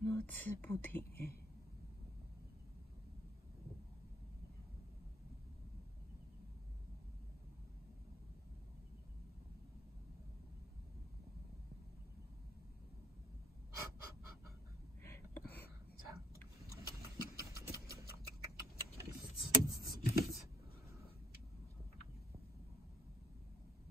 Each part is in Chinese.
乐此不停。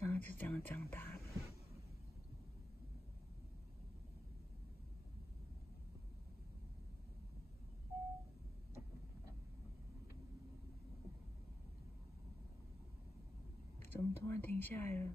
然后就这样长大怎么突然停下来了？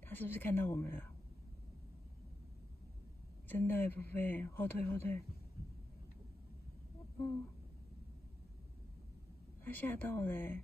他是不是看到我们了？真的不会，后退后退。嗯，他吓到了欸。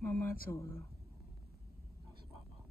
妈妈走了。是爸爸。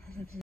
他是不是？